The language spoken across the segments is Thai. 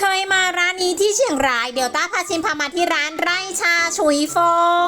เคยมาร้านนี้ที่เชียงราย เดี๋ยวต้าพาชิมพามาที่ร้านไร่ชาฉุยฟ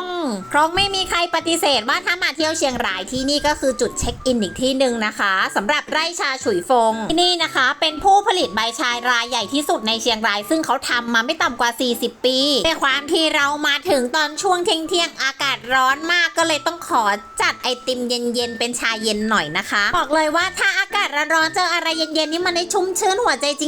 งเพราะไม่มีใครปฏิเสธว่าถ้ามาเที่ยวเชียงรายที่นี่ก็คือจุดเช็คอินอีกที่หนึ่งนะคะสำหรับไร่ชาฉุยฟงที่นี่นะคะ เป็นผู้ผลิตใบชารายใหญ่ที่สุดในเชียงราย ซึ่งเขาทำมาไม่ต่ำกว่า 40 ปีในความที่เรามาถึงตอนช่วงเที่ยงเที่ยงอากาศร้อนมากก็เลยต้องขอจัดไอติมเย็นๆเป็นชาเย็นหน่อยนะคะ บอกเลยว่าถ้า ศร้อนๆเจออะไรเย็นๆนี่มันได้ชุ่มชื้นหัวใจจ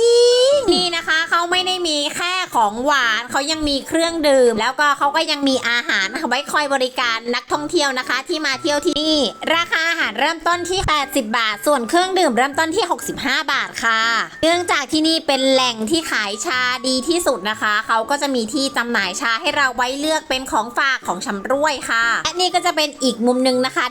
ริง ๆ นี่นะคะ เขาไม่ได้มีแค่ ของหวานเขายังมีเครื่องดื่ม แล้วก็เขาก็ยังมีอาหารไว้คอยบริการนักท่องเที่ยวนะคะ ที่มาเที่ยวที่นี่ ราคาอาหารเริ่มต้นที่ 80 บาท ส่วนเครื่องดื่มเริ่มต้นที่ 65 บาทค่ะ เนื่องจากที่นี่เป็นแหล่งที่ขายชาดีที่สุดนะคะ เขาก็จะมีที่จำหน่ายชาให้เราไว้เลือกเป็นของฝากของชำร่วยค่ะ และนี่ก็จะเป็นอีกมุมหนึงนะคะ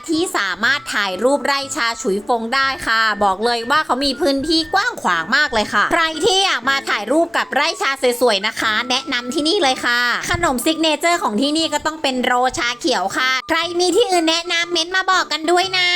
ที่สามารถถ่ายรูปไร่ชาฉุยฟงได้ค่ะ บอกเลยว่าเขามีพื้นที่กว้างขวางมากเลยค่ะ ใครที่อยากมาถ่ายรูปกับไร่ชาสวยๆนะคะแนะนำที่นี่เลยค่ะ ขนมซิกเนเจอร์ของที่นี่ก็ต้องเป็นโรชาเขียวค่ะ ใครมีที่อื่นแนะนำเม้นต์มาบอกกันด้วยนะ